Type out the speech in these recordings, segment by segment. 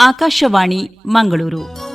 ಆಕಾಶವಾಣಿ, ಮಂಗಳೂರು.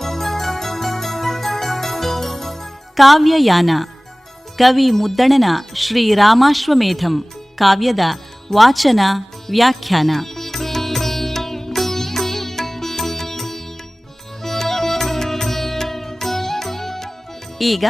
ಕಾವ್ಯಯಾನ, ಕವಿ ಮುದ್ದಣನ ಶ್ರೀ ರಾಮಾಶ್ವಮೇಧಂ, ಕಾವ್ಯದ ವಾಚನ, ವ್ಯಾಖ್ಯಾನ. ಈಗ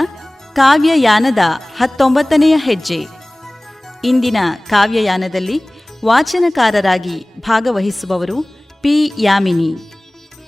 ಕಾವ್ಯಯಾನದ ಹತ್ತೊಂಬತ್ತನೆಯ ಹೆಜ್ಜೆ. ಇಂದಿನ ಕಾವ್ಯಯಾನದಲ್ಲಿ ವಾಚನಕಾರರಾಗಿ ಭಾಗವಹಿಸುವವರು ಪಿ. ಯಾಮಿನಿ.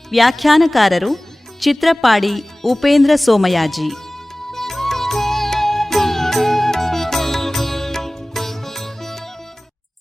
ವ್ಯಾಖ್ಯಾನಕಾರರು ಚಿತ್ರಪಾಡಿ ಉಪೇಂದ್ರ ಸೋಮಯಾಜಿ.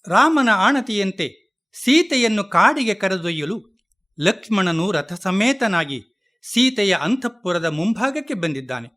ರಾಮನ ಆಣತಿಯಂತೆ ಸೀತೆಯನ್ನು ಕಾಡಿಗೆ ಕರೆದೊಯ್ಯಲು ಲಕ್ಷ್ಮಣನು ರಥಸಮೇತನಾಗಿ ಸೀತೆಯ ಅಂತಃಪುರದ ಮುಂಭಾಗಕ್ಕೆ ಬಂದಿದ್ದಾನೆ.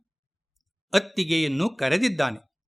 ಅತ್ತಿಗೆಯನ್ನು ಕರೆದಿದ್ದಾನೆ.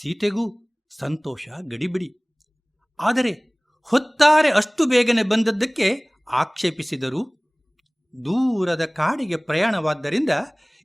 ಸೀತೆಗೂ ಸಂತೋಷ ಗಡಿಬಿಡಿ. ಆದರೆ ಹೊತ್ತಾರೆ ಅಷ್ಟು ಬೇಗನೆ ಬಂದದ್ದಕ್ಕೆ ಆಕ್ಷೇಪಿಸಿದರು ದೂರದ ಕಾಡಿಗೆ ಪ್ರಯಾಣವಾದ್ದರಿಂದ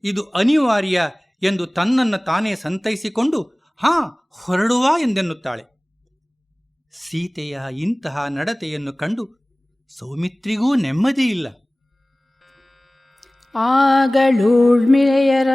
ಇದು ಅನಿವಾರ್ಯ ಎಂದು ತನ್ನನ್ನು ತಾನೇ ಸಂತೈಸಿಕೊಂಡು, ಹಾ, ಹೊರಡುವ ಎಂದೆನ್ನುತ್ತಾಳೆ. ಸೀತೆಯ ಇಂತಹ ನಡತೆಯನ್ನು ಕಂಡು ಸೌಮಿತ್ರಿಗೂ ನೆಮ್ಮದಿ ಇಲ್ಲ.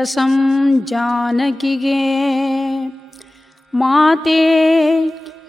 ಸಂ ಜಾನಕಿಗೆ, ಮಾತೇ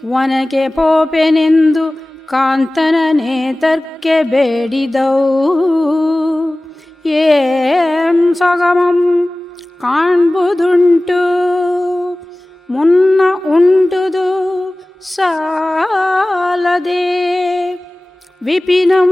ವನಕೆ ಪೋಪೆನೆಂದು ಕಾಂತನ ನೇತರ್ಕೆ ಬೇಡಿದವು ಏಂ ಸಗಮಂ ಕಾಣ್ಬುದುಂಟು ಮುನ್ನ ಉಂಟುದು ಸಾಲದೆ ವಿಪಿನಂ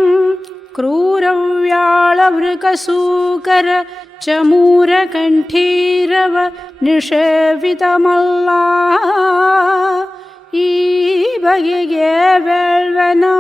ಕ್ರೂರವ್ಯಾಳವೃಕಸೂಕರ ಚಮೂರಕಂಠೀರವ ನಿಷೇವಿತಮಲ್ಲ ಈ ಬಗೆಗೆ ಬೆಳ್ವನೋ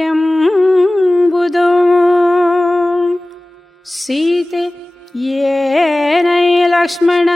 ಎಂಬುದು ಸೀತೆ ಏನೈ ಲಕ್ಷ್ಮಣ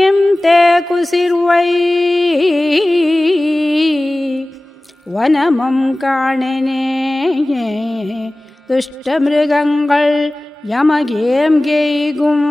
ಇಂತೆ ಕುಸಿರುವೈ ವನಮಂ ಕಾಣೆನೇ துஷ்டமிருகங்கள் யமகேம் கெய்கும்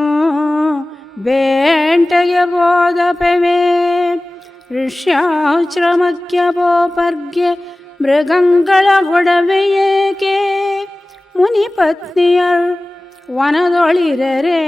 வேண்டய போதபவே ಋಷ್ಯಾಶ್ರಮಕ್ಕೆ ಬೋಪರ್ಗೆ ಮೃಗಂಗಳ ಗೊಡವೆಯೇಕೆ ಮುನಿಪತ್ನಿಯರ್ ವನದೊಳಿರರೆ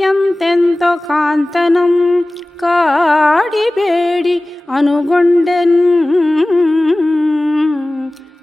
ಎಂತೆಂತೋ ಕಾಂತನಂ ಕಾಡಿಬೇಡಿ ಅನುಗೊಂಡೆನ್.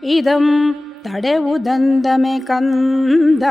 ಇದಂ ತಡೆವುದಂದಮೆ ಕಂದ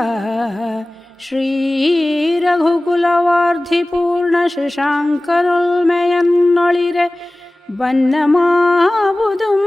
ಶ್ರೀರಘುಕುಲವಾರ್ಧಿಪೂರ್ಣ ಶಶಾಂಕರುಲ್ಮೆಯನ್ನೊಳಿರೆ ಬನ್ನಮಾವುದುಂ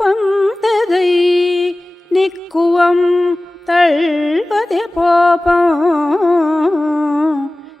ವಂದದೈ ನಿಕ್ಕುವಂ ತಳ್ವದೆ ಪೋಪ.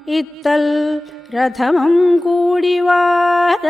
ಇತ್ತಲ್ ರಥಮಂ ಕೂಡಿವಾರ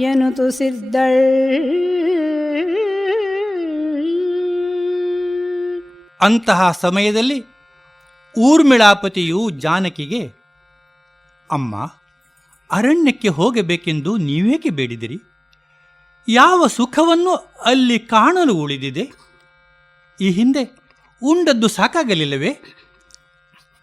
ಎನು ತುಸಿದ್ದಳ್ ಅಂತಹ ಸಮಯದಲ್ಲಿ ಊರ್ಮಿಳಾಪತಿಯು ಜಾನಕಿಗೆ, ಅಮ್ಮ, ಅರಣ್ಯಕ್ಕೆ ಹೋಗಬೇಕೆಂದು ನೀವೇಕೆ ಬೇಡಿದಿರಿ? ಯಾವ ಸುಖವನ್ನು ಅಲ್ಲಿ ಕಾಣಲು ಉಳಿದಿದೆ? ಈ ಹಿಂದೆ ಉಂಡದ್ದು ಸಾಕಾಗಲಿಲ್ಲವೇ?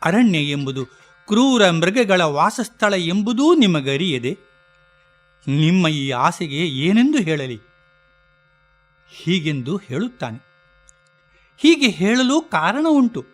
ಅರಣ್ಯ ಎಂಬುದು ಕ್ರೂರ ಮೃಗಗಳ ವಾಸಸ್ಥಳ ಎಂಬುದೂ ನಿಮಗರಿಯದೆ. ನಿಮ್ಮ ಈ ಆಸೆಗೆ ಏನೆಂದು ಹೇಳಲಿ? ಹೀಗೆಂದು ಹೇಳುತ್ತಾನೆ. ಹೀಗೆ ಹೇಳಲು ಕಾರಣ ಉಂಟು.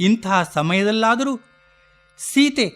ಇಂತಹ ಸಮಯದಲ್ಲಾದರೂ ಸೀತೆ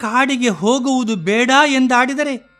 ಕಾಡಿಗೆ ಹೋಗುವುದು ಬೇಡ ಎಂದಾಡಿದರೆ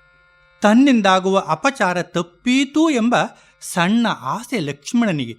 ತನ್ನಿಂದಾಗುವ ಅಪಚಾರ ತಪ್ಪೀತು ಎಂಬ ಸಣ್ಣ ಆಸೆ ಲಕ್ಷ್ಮಣನಿಗೆ.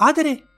ಆದರೆ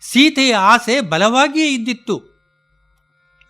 ಸೀತೆಯ ಆಸೆ ಬಲವಾಗಿಯೇ ಇದ್ದಿತ್ತು.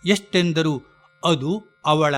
ಎಷ್ಟೆಂದರೂ ಅದು ಅವಳ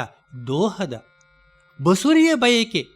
ದೋಹದ ಬಸುರಿಯ ಬಯಕೆ.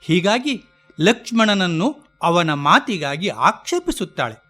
ಹೀಗಾಗಿ ಲಕ್ಷ್ಮಣನನ್ನು ಅವನ ಮಾತಿಗಾಗಿ ಆಕ್ಷೇಪಿಸುತ್ತಾಳೆ.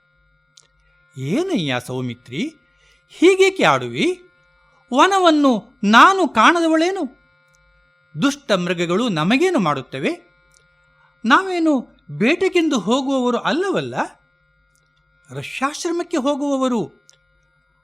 ಏನಯ್ಯ ಸೌಮಿತ್ರಿ? ಹೀಗೇಕೆ ಆಡುವಿ ವನವನ್ನು ನಾನು ಕಾಣದವಳೇನು? ದುಷ್ಟ ಮೃಗಗಳು ನಮಗೇನು ಮಾಡುತ್ತವೆ? ನಾವೇನು ಬೇಟೆಗೆಂದು ಹೋಗುವವರು ಅಲ್ಲವಲ್ಲ? ರಷ್ಯಾಶ್ರಮಕ್ಕೆ ಹೋಗುವವರು?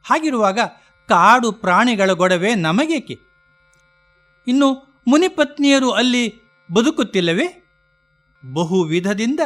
ಹಾಗಿರುವಾಗ ಕಾಡು ಪ್ರಾಣಿಗಳ ಗೊಡವೆ ನಮಗೇಕೆ? ಇನ್ನು ಮುನಿಪತ್ನಿಯರು ಅಲ್ಲಿ ಬದುಕುತ್ತಿಲ್ಲವೇ? ಬಹು ವಿಧದಿಂದ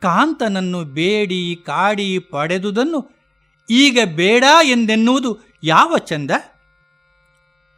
ಕಾಂತನನ್ನು ಬೇಡಿ ಕಾಡಿ ಪಡೆದುದನ್ನು ಈಗ ಬೇಡ ಎಂದೆನ್ನುವುದು ಯಾವ ಚಂದ?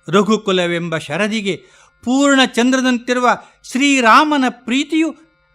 ರಘುಕುಲವೆಂಬ ಶರದಿಗೆ ಪೂರ್ಣ ಚಂದ್ರದಂತಿರುವ ಶ್ರೀರಾಮನ ಪ್ರೀತಿಯು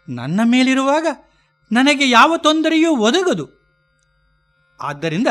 ನನ್ನ ಮೇಲಿರುವಾಗ ನನಗೆ ಯಾವ ತೊಂದರೆಯೂ ಒದಗದು. ಆದ್ದರಿಂದ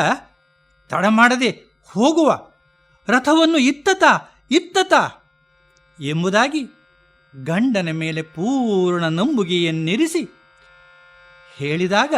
ತಡ ಮಾಡದೆ ಹೋಗುವ, ರಥವನ್ನು ಇತ್ತತ ಇತ್ತತ ಎಂಬುದಾಗಿ ಗಂಡನ ಮೇಲೆ ಪೂರ್ಣ ನಂಬುಗೆಯನ್ನಿರಿಸಿ ಹೇಳಿದಾಗ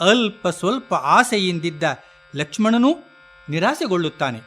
ಅಲ್ಪ ಸ್ವಲ್ಪ ಆಸೆಯಿಂದಿದ್ದ ಲಕ್ಷ್ಮಣನೂ ನಿರಾಸೆಗೊಳ್ಳುತ್ತಾನೆ.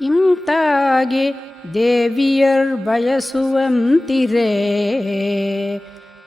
ಇಂತಾಗೆ ದೇವಿಯರ್ ಬಯಸುವಂತಿರೇ,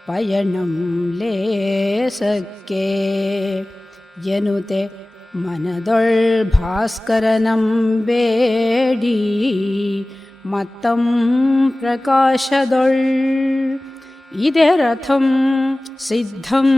ಪಯಣಂ ಲೇಸಕ್ಕೆ. ಎನುತೆ ಮನದೊಳ್ ಭಾಸ್ಕರನಂ ಬೇಡಿ ಮತ್ತಂ ಪ್ರಕಾಶದೊಳ್ ಇದೇ ರಥಂ ಸಿದ್ಧಂ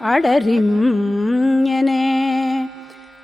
ಅಡರಿಂ ಎನೆ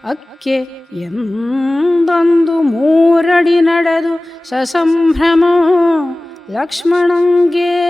ಅಕ್ಕೆ ಎಂದೊಂದು ಮೂರಡಿ ನಡೆದು ಸಸಂಭ್ರಮ ಲಕ್ಷ್ಮಣಂಗೆ.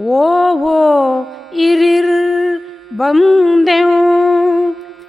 ಓ ಓ, ಇರಿರ್ ಬಂದೆವು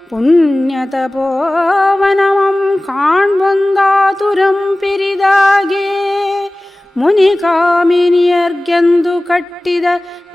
ಪುಣ್ಯತಪೋವನವಂ ಕಾಣ್ಬಂದಾತುರಂ ಪಿರಿದಾಗೆ. ಮುನಿಕಾಮಿನಿಯರ್ಗೆಂದು ಕಟ್ಟಿದ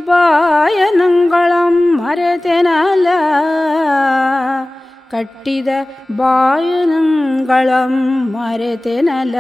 ಬಾಯನಂಗಳಂ ಮರೆತೆನಲ. ಕಟ್ಟಿದ ಬಾಯನಂಗಳಂ ಮರೆತೆನಲ.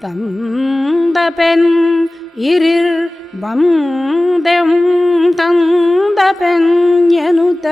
ತಂದ ಪೆನ್ ಇರಿರ್ ಬಂದೆಂ, ತಂದ ಪೆನ್ಯನುತ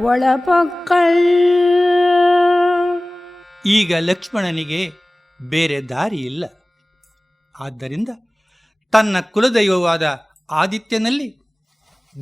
ಒಳಪಕ್ಕಳ್. ಈಗ ಲಕ್ಷ್ಮಣನಿಗೆ ಬೇರೆ ದಾರಿ ಇಲ್ಲ ಆದ್ದರಿಂದ ತನ್ನ ಕುಲದೈವವಾದ ಆದಿತ್ಯನಲ್ಲಿ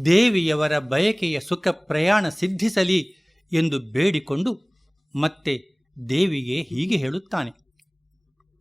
ದೇವಿಯವರ ಬಯಕೆಯ ಸುಖ ಪ್ರಯಾಣ ಸಿದ್ಧಿಸಲಿ ಎಂದು ಬೇಡಿಕೊಂಡು ಮತ್ತೆ ದೇವಿಗೆ ಹೀಗೆ ಹೇಳುತ್ತಾನೆ.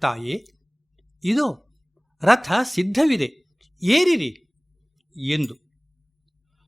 ತಾಯೇ, ಇದೋ ರಥ ಸಿದ್ಧವಿದೆ, ಏರಿರಿ ಎಂದು.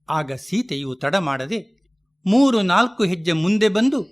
ಆಗ ಸೀತೆಯು ತಡ ಮಾಡದೆ ಮೂರು ನಾಲ್ಕು ಹೆಜ್ಜೆ ಮುಂದೆ ಬಂದು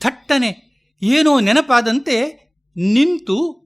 ಥಟ್ಟನೆ ಏನೋ ನೆನಪಾದಂತೆ ನಿಂತು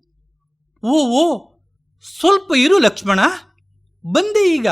ಓ ಓ, ಸ್ವಲ್ಪ ಇರು ಲಕ್ಷ್ಮಣ. ಬಂದೆ ಈಗ.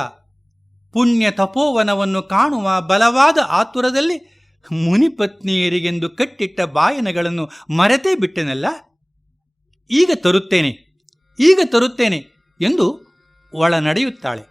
ಪುಣ್ಯ ತಪೋವನವನ್ನು ಕಾಣುವ ಬಲವಾದ ಆತುರದಲ್ಲಿ ಮುನಿಪತ್ನಿಯರಿಗೆಂದು ಕಟ್ಟಿಟ್ಟ ಬಾಯನಗಳನ್ನು ಮರೆತೇ ಬಿಟ್ಟೆನಲ್ಲ? ಈಗ ತರುತ್ತೇನೆ ಈಗ ತರುತ್ತೇನೆ ಎಂದು ಒಳನಡೆಯುತ್ತಾಳೆ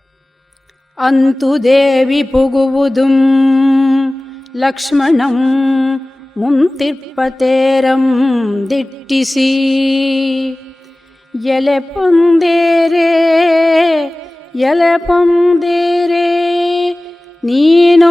ಅಂತು ದೇವಿ ಪುಗುವುದುಂ, ಲಕ್ಷ್ಮಣಂ ಮುಂತಿರ್ಪತೇರಂ ದಿಟ್ಟಿಸಿ. ಎಲೆ ಪೊಂದೇರೆ ಎಲೆ ಪೊಂದೇರೆ ನೀನು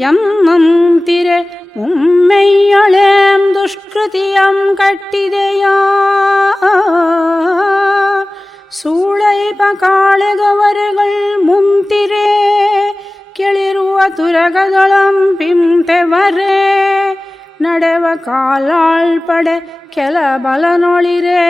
ಎನ್ನಂತಿರೆ ಉಮ್ಮೆಯೊಳೆಂ ದುಷ್ಕೃತಿಯಂ ಕಟ್ಟಿದೆಯಾ ಸೂಳೈಪ ಕಾಳೆಗವರೆಗಳ್ ಮುಂತಿರೆ ಕೆಳಿರುವ ತುರಗದಳಂ ಪಿಂತೆವರೆ ನಡೆವ ಕಾಲಾಳ್ಪಡೆ ಕೆಲ ಬಲನೊಳಿರೇ.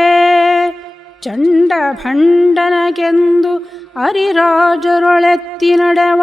ಚಂಡ ಭಂಡನಗೆಂದು ಅರಿರಾಜರೊಳೆತ್ತಿ ನಡೆವ.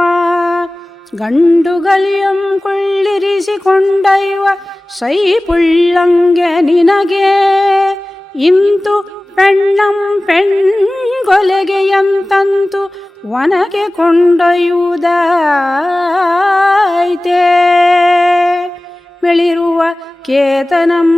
ಗಂಡುಗಲಿಯಂ ಗಲಿಯಂ ಸೈ ಪುಳ್ಳಂಗೆ ನಿನಗೆ. ಇಂತು ಪೆಣ್ಣಂ ಪೆಣ್ಗೊಲೆಗೆ ಎಂತಂತು ವನಗೆ ಕೊಂಡೊಯ್ಯುವುದಾಯ್ತೆ. ಬೆಳಿರುವ ಕೇತನಂ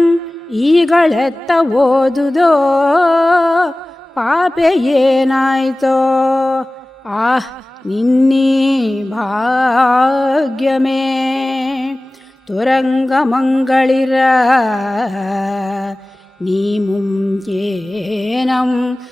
ಈಗಳೆತ್ತ ಓದುದೋ ಪಾಪೆ ಏನಾಯ್ತೋ ಆಹ್ ನಿನ್ನೀ ಭಾಗ್ಯಮೇ ತುರಂಗ ಮಂಗಳಿರ ನೀ ಮುಂಚೇನಂ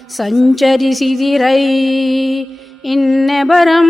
ಸಂಚರಿಸಿದಿರೈ ಇನ್ನೆಬರಂ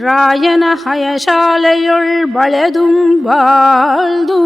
ರಾಯನ ಹಯಶಾಲೆಯೊಳ್ ಬಳೆದುಂ ಬಾಳ್ದು,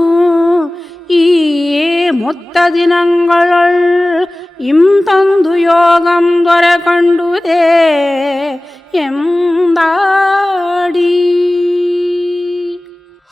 ಈ ಮುತ್ತ ದಿನಗಳೊಳ್ ಇಂತಂದು ಯೋಗಂ ದೊರಕಂಡುದೇ ಎಂದಾಡಿ.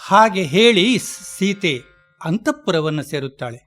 ಹಾಗೆ ಹೇಳಿ ಸೀತೆ ಅಂತಃಪುರವನ್ನು ಸೇರುತ್ತಾಳೆ.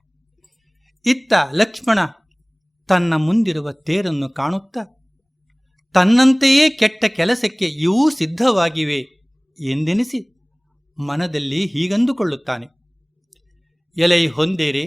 ಇತ್ತ ಲಕ್ಷ್ಮಣ ತನ್ನ ಮುಂದಿರುವ ತೇರನ್ನು ಕಾಣುತ್ತಾ ತನ್ನಂತೆಯೇ ಕೆಟ್ಟ ಕೆಲಸಕ್ಕೆ ಇವೂ ಸಿದ್ಧವಾಗಿವೆ ಎಂದೆನಿಸಿ ಮನದಲ್ಲಿ ಹೀಗಂದುಕೊಳ್ಳುತ್ತಾನೆ. ಎಲೈ ಹೊಂದೇರೆ,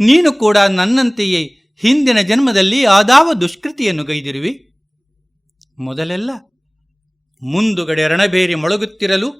ನೀನು ಕೂಡ ನನ್ನಂತೆಯೇ ಹಿಂದಿನ ಜನ್ಮದಲ್ಲಿ ಆದಾವ ದುಷ್ಕೃತಿಯನ್ನು ಗೈದಿರುವೆ. ಮೊದಲೆಲ್ಲ ಮುಂದುಗಡೆ ರಣಬೇರಿ ಮೊಳಗುತ್ತಿರಲು,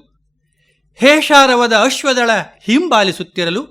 ಹೇಷಾರವದ ಅಶ್ವದಳ ಹಿಂಬಾಲಿಸುತ್ತಿರಲು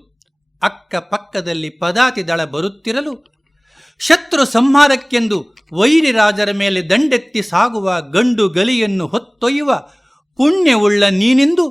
ಅಕ್ಕ ಪಕ್ಕದಲ್ಲಿ ಪದಾತಿ ದಳ ಬರುತ್ತಿರಲು ಶತ್ರು ಸಂಹಾರಕ್ಕೆಂದು ವೈರಿ ರಾಜರ ಮೇಲೆ ದಂಡೆತ್ತಿ ಸಾಗುವ ಗಂಡು ಗಲಿಯನ್ನು ಹೊತ್ತೊಯ್ಯುವ ಪುಣ್ಯವುಳ್ಳ ನೀನೆಂದು,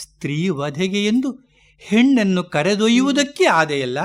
ಸ್ತ್ರೀ ವಧೆಗೆ ಎಂದು ಹೆಣ್ಣನ್ನು ಕರೆದೊಯ್ಯುವುದಕ್ಕೆ ಆದೆಯಲ್ಲ?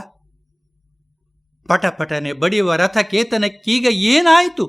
ಪಟಪಟನೆ ಬಡಿಯುವ ರಥಕೇತನಕ್ಕೀಗ ಏನಾಯಿತು?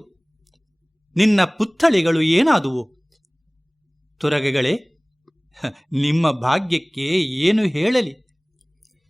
ನಿನ್ನ ಪುತ್ಥಳಿಗಳು ಏನಾದುವು? ತುರಗಗಳೇ, ನಿಮ್ಮ ಭಾಗ್ಯಕ್ಕೆ ಏನು ಹೇಳಲಿ?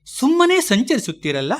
ಸುಮ್ಮನೆ ಸಂಚರಿಸುತ್ತೀರಲ್ಲ?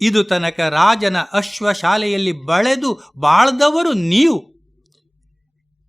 ಇದು ತನಕ ರಾಜನ ಅಶ್ವಶಾಲೆಯಲ್ಲಿ ಬಳೆದು ಬಾಳ್ದವರು ನೀವು.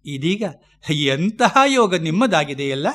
ಇದೀಗ ಎಂತಹ ಯೋಗ ನಿಮ್ಮದಾಗಿದೆಯಲ್ಲ?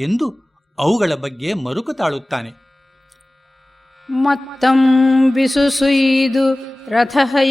ಎಂದು ಅವುಗಳ ಬಗ್ಗೆ ಮರುಕು ತಾಳುತ್ತಾನೆ ಮತ್ತಂ ಬಿಸುಸುಯ್ದು ರಥಹಯಂಗಳ್ಗೆ.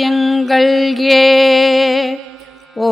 ಓ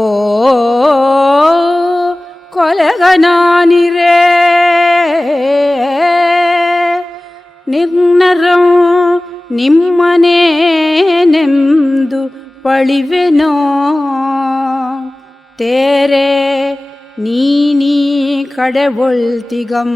ಕೊಲೆಗನಾನಿರೇ. ನಿರ್ನರಂ ನಿಮ್ಮನೇನೆಂದು ಪಳಿವೆನೋ ತೇರೆ ನೀನೀ ಕಡೆ ಒಳ್ತಿಗಂ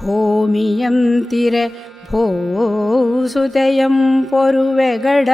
ಭೂಮಿಯಂತಿರೆ ಭೂಸುತೆಯಂ ಪೊರುವೆಗಡ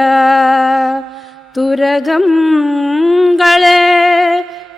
ತುರಗಂಗಳೇ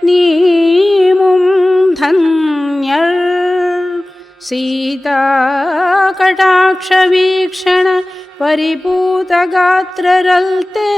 ನೀಮುಂ ಧನ್ಯರ್ ಸೀತಾ ಕಟಾಕ್ಷ ವೀಕ್ಷಣ ಪರಿಪೂತ ಗಾತ್ರರಲ್ತೆ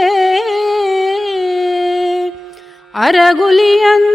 ಅರಗುಲಿಯನ್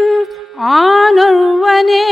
ಆನರ್ವನೇ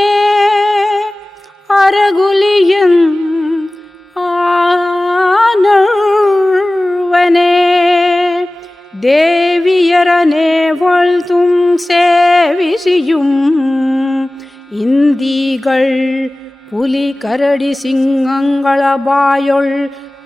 ಅರಗುಲಿಯನ್ ஆனவனே தேவியரனே வாழ்த்தும் சேவிசியும் இந்திகள் புலி கரடி சிங்கங்கள ಬಾಯೊಳ್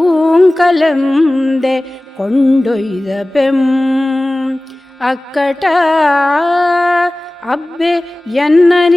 ತೂಂಕಲೆಂದೆ ಕೊಂಡೊಯ್ದ ಪೆಂ ಅಕ್ಕಟ ಅಬ್ಬೆ ಎನ್ನನೇನೆಂದು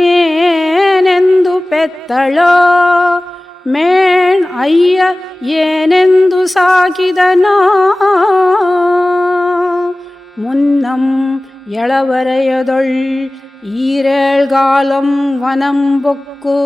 ಪೆತ್ತಳೋ ಮೇಣ್ ಅಯ್ಯ ಏನೆಂದು ಸಾಕಿದನೋ ಮುನ್ನಂ ಎಳವರೆಯದೊಳ್ ಈರೇಳ್ಗಾಲಂ ವನಂ ಬೊಕ್ಕು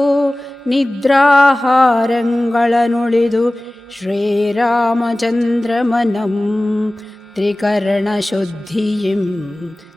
ನಿದ್ರಾಹಾರಗಳನುಳಿದು ಶ್ರೀರಾಮಚಂದ್ರಮನಂ ತ್ರಿಕರಣಶುದ್ಧಿಯಿಂ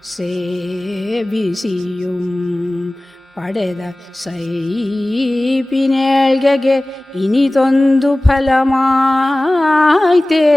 ಸೇವಿಸಿಯುಂ. ಪಡೆದ ಸೈಪಿನೇಳ್ಗೆಗೆ ಇನಿತೊಂದು ಫಲಮಾಯ್ತೇ.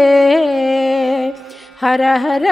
ಹರ ಹರ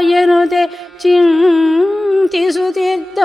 ಎನ್ನುತ್ತೆ ಚಿಂತಿಸುತ್ತಿದ್ದ.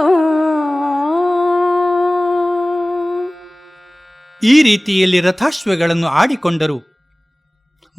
ಈ ರೀತಿಯಲ್ಲಿ ರಥಾಶ್ವಗಳನ್ನು ಆಡಿಕೊಂಡರು.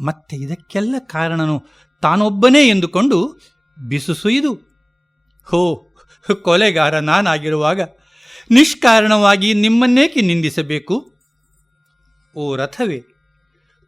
ಮತ್ತೆ ಇದಕ್ಕೆಲ್ಲ ಕಾರಣನು ತಾನೊಬ್ಬನೇ ಎಂದುಕೊಂಡು ಬಿಸು ಸುಯ್ದು ಹೋ, ಕೊಲೆಗಾರ ನಾನಾಗಿರುವಾಗ ನಿಷ್ಕಾರಣವಾಗಿ ನಿಮ್ಮನ್ನೇಕೆ ನಿಂದಿಸಬೇಕು? ಓ ರಥವೇ,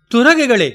ತುರಗೆಗಳೇ,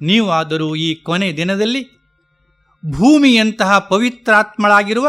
ನೀವಾದರೂ ಈ ಕೊನೆ ದಿನದಲ್ಲಿ ಭೂಮಿಯಂತಹ ಪವಿತ್ರಾತ್ಮಳಾಗಿರುವ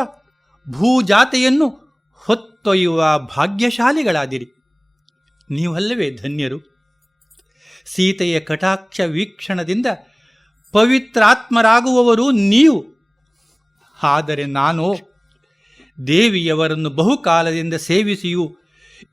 ಭೂಜಾತೆಯನ್ನು ಹೊತ್ತೊಯ್ಯುವ ಭಾಗ್ಯಶಾಲಿಗಳಾದಿರಿ. ನೀವಲ್ಲವೇ ಧನ್ಯರು? ಸೀತೆಯ ಕಟಾಕ್ಷ ವೀಕ್ಷಣದಿಂದ ಪವಿತ್ರಾತ್ಮರಾಗುವವರು ನೀವು. ಆದರೆ ನಾನು ದೇವಿಯವರನ್ನು ಬಹುಕಾಲದಿಂದ ಸೇವಿಸಿಯೂ,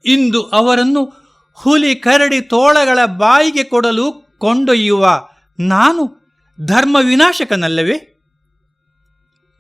ಇಂದು ಅವರನ್ನು ಹುಲಿ ಕರಡಿ ತೋಳಗಳ ಬಾಯಿಗೆ ಕೊಡಲು ಕೊಂಡೊಯ್ಯುವ ನಾನು ಧರ್ಮ ವಿನಾಶಕನಲ್ಲವೇ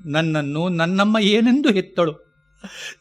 ನನ್ನನ್ನು ನನ್ನಮ್ಮ ಏನೆಂದು ಹೆತ್ತಳು?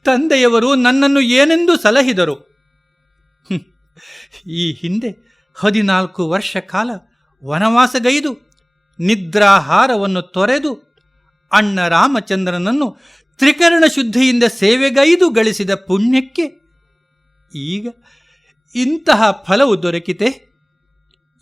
ತಂದೆಯವರು ನನ್ನನ್ನು ಏನೆಂದು ಸಲಹಿದರು. ಈ ಹಿಂದೆ ಹದಿನಾಲ್ಕು ವರ್ಷ ಕಾಲ ವನವಾಸಗೈದು, ನಿದ್ರಾಹಾರವನ್ನು ತೊರೆದು ಅಣ್ಣ ರಾಮಚಂದ್ರನನ್ನು ತ್ರಿಕರಣ ಶುದ್ಧಿಯಿಂದ ಸೇವೆಗೈದು ಗಳಿಸಿದ ಪುಣ್ಯಕ್ಕೆ ಈಗ ಇಂತಹ ಫಲವು ದೊರಕಿತೆ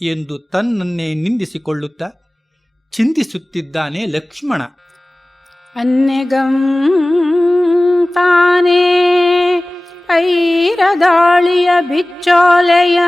ಎಂದು ತನ್ನನ್ನೇ ನಿಂದಿಸಿಕೊಳ್ಳುತ್ತಾ ಚಿಂತಿಸುತ್ತಿದ್ದಾನೆ ಲಕ್ಷ್ಮಣ. ಅನ್ಯಗಂ ತಾನೇ ಐರದಾಳಿಯ ಬಿಚ್ಚೋಲೆಯ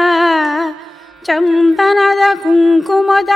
ಚಂದನದ ಕುಂಕುಮದ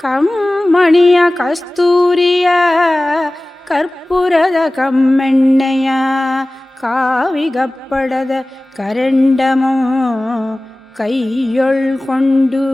ಕಮ್ಮಣಿಯ ಕಸ್ತೂರಿಯ ಕರ್ಪೂರದ ಕಮ್ಮೆಣ್ಣೆಯ ಕಾವಿಗಪ್ಪಡದ ಕರೆಂಡಮೋ ಕೈಯೊಳ್ಕೊಂಡು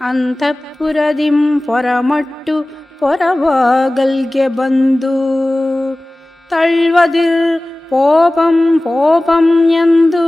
ಅಂತಃಪುರದಿಂ ಪೊರಮಟ್ಟು ಪೊರವಾಗಲ್ಗೆ ಬಂದು ತಳ್ವದಿರ್ ಪೋಪಂ ಪೋಪಂ ಎಂದು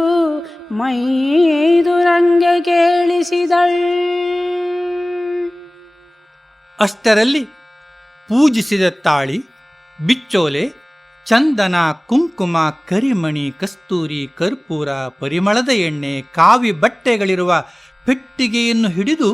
ಮೈದುರಂಗ ಕೇಳಿಸಿದಳ್. ಅಷ್ಟರಲ್ಲಿ ಪೂಜಿಸಿದ ತಾಳಿ, ಬಿಚ್ಚೋಲೆ, ಚಂದನ, ಕುಂಕುಮ, ಕರಿಮಣಿ, ಕಸ್ತೂರಿ, ಕರ್ಪೂರ, ಪರಿಮಳದ ಎಣ್ಣೆ, ಕಾವಿ ಬಟ್ಟೆಗಳಿರುವ ಪೆಟ್ಟಿಗೆಯನ್ನು ಹಿಡಿದು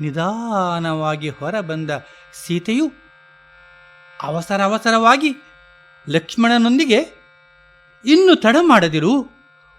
ನಿಧಾನವಾಗಿ ಹೊರಬಂದ ಸೀತೆಯು ಅವಸರ ಅವಸರವಾಗಿ ಲಕ್ಷ್ಮಣನೊಂದಿಗೆ ಇನ್ನು ತಡ ಮಾಡದಿರು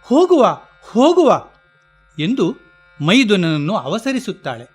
ಹೋಗುವ ಹೋಗುವ ಎಂದು ಮೈದುನನನ್ನು ಅವಸರಿಸುತ್ತಾಳೆ.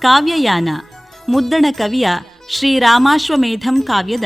ಕಾವ್ಯಯಾನ, ಮುದ್ದಣ ಕವಿಯ ಶ್ರೀರಾಮಾಶ್ವಮೇಧಂ ಕಾವ್ಯದ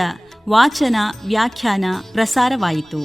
ವಾಚನ, ವ್ಯಾಖ್ಯಾನ, ಪ್ರಸಾರವಾಯಿತು.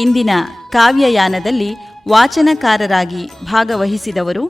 ಇಂದಿನ ಕಾವ್ಯಯಾನದಲ್ಲಿ ವಾಚನಕಾರರಾಗಿ ಭಾಗವಹಿಸಿದವರು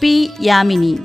ಪಿ. ಯಾಮಿನಿ.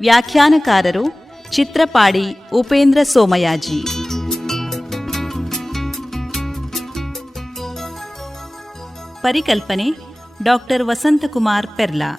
ವ್ಯಾಖ್ಯಾನಕಾರರು ಚಿತ್ರಪಾಡಿ ಉಪೇಂದ್ರ ಸೋಮಯಾಜಿ ಪರಿಕಲ್ಪನೆ ಡಾಕ್ಟರ್ ವಸಂತಕುಮಾರ್ ಪೆರ್ಲಾ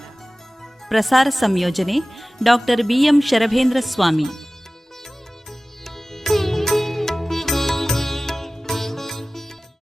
ಪ್ರಸಾರ ಸಂಯೋಜನೆ ಡಾಕ್ಟರ್ ಬಿಎಂ ಶರಭೇಂದ್ರ ಸ್ವಾಮಿ